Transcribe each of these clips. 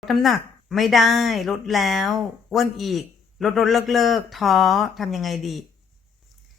ลดน้ำหนักไม่ได้ลดแล้วอ้วนอีก ลดลดเลิกเลิกท้อทำยังไงดี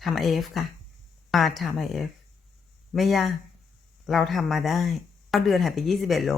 ทำไอเอฟค่ะ มาทำไอเอฟไม่ยากเราทำมาได้เอาเดือนหายไปยี่สิบเอ็ดโล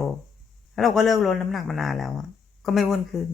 แล้วเราก็เลิกลดน้ำหนักมานานแล้วอะก็ไม่อ้วนขึ้น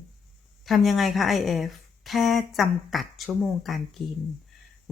ทำยังไงคะไอเอฟแค่จำกัดชั่วโมงการกิน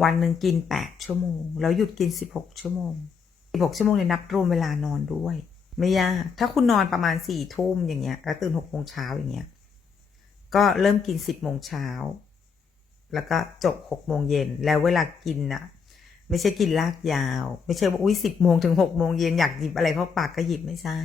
วันหนึ่งกินแปดชั่วโมง แล้วหยุดกินสิบหกชั่วโมงสิบหกชั่วโมงเนี่ยนับรวมเวลานอนด้วย ไม่ยากถ้าคุณนอนประมาณสี่ทุ่มอย่างเงี้ย แล้วตื่นหกโมงเช้าอย่างเงี้ย ก็เริ่มกินสิบโมงเช้า แล้วก็จบหกโมงเย็น แล้วเวลากินน่ะไม่ใช่กินลากยาว ไม่ใช่ว่าอุ้ยสิบโมงถึงหกโมงเย็นอยากหยิบอะไรเข้าปากก็หยิบไม่ใช่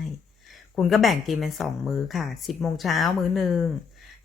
คุณก็แบ่งกินเป็นสองมื้อค่ะสิบโมงเช้ามื้อหนึ่ง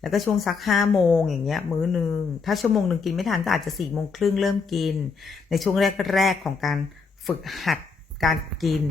แล้วก็ช่วงสักห้าโมงอย่างเงี้ย มื้อหนึ่งถ้าชั่วโมงหนึ่งกินไม่ทันก็อาจจะสี่โมงครึ่งเริ่มกิน ในช่วงแรกๆของการฝึกหัดการกิน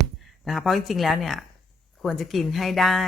นะคะเพราะจริงๆแล้วเนี่ยควรจะกินให้ได้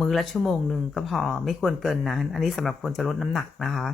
มื้อละชั่วโมงหนึ่งก็พอไม่ควรเกินนั้นอันนี้สำหรับคนจะลดน้ำหนักนะคะ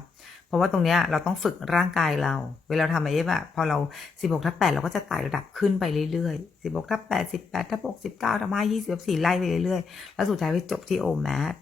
เพราะว่าตรงเนี้ยเราต้องฝึกร่างกายเรา เวลาทำไอเอฟอะพอเรา 16ทับ8เราก็จะไต่ระดับขึ้นไปเรื่อยๆ 16ทับ8 18ทับ6 19ทับ5 20 4ไล่ไปเรื่อยๆ แล้วสุดท้ายไปจบที่โอแมส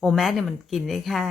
โอแมสเนี่ยมันกินได้แค่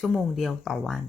ชั่วโมงเดียวต่อวัน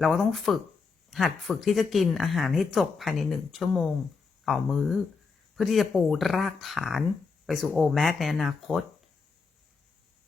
เราก็ต้องฝึกหัดฝึกที่จะกินอาหารให้จบภายในหนึ่งชั่วโมงต่อมื้อ เพื่อที่จะปูรากฐานไปสู่โอแมสในอนาคต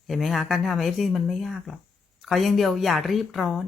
เห็นไหมคะ การทำเอฟซีมันไม่ยากหรอกขออย่างเดียวอย่ารีบร้อน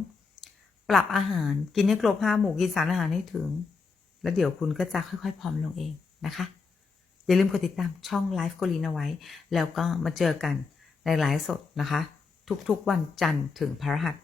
ปรับอาหารกินให้ครบห้าหมู่กินสารอาหารให้ถึง แล้วเดี๋ยวคุณก็จะค่อยๆผอมลงเองนะคะ อย่าลืมกดติดตามช่องไลฟ์โกลีนเอาไว้ แล้วก็มาเจอกันในไลฟ์สดนะคะ ทุกๆวันจันทร์ถึงพฤหัส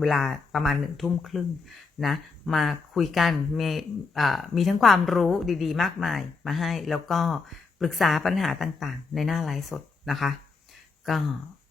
เวลาประมาณหนึ่งทุ่มครึ่งนะ มาคุยกันมีมีทั้งความรู้ดีๆ มากมายมาให้ แล้วก็ปรึกษาปัญหาต่างๆ ในหน้าไลฟ์สดนะคะ ก็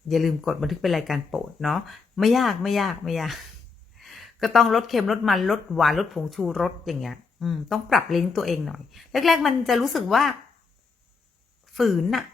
อย่าลืมกดบันทึกเป็นรายการโปรดเนาะไม่ยากไม่ยากไม่ยาก ก็ต้องลดเค็มลดมันลดหวานลดผงชูรสอย่างเงี้ย อืมต้องปรับลิ้นตัวเองหน่อย แรก ๆ มันจะรู้สึกว่าฝืนน่ะ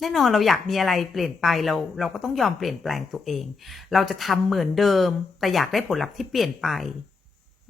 แน่นอนเราอยากมีอะไรเปลี่ยนไปเราเราก็ต้องยอมเปลี่ยนแปลงตัวเอง เราจะทำเหมือนเดิม แต่อยากได้ผลลัพธ์ที่เปลี่ยนไป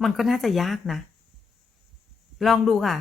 มันก็น่าจะยากนะ ลองดูค่ะ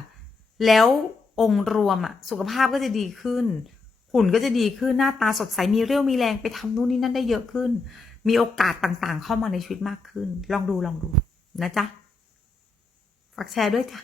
แล้วองค์รวมอะสุขภาพก็จะดีขึ้น หุ่นก็จะดีขึ้นหน้าตาสดใสมีเรี่ยวมีแรงไปทำนู่นนี่นั่นได้เยอะขึ้น มีโอกาสต่างๆ เข้ามาในชีวิตมากขึ้น ลองดูลองดูนะจ๊ะฝากแชร์ด้วยจ้ะ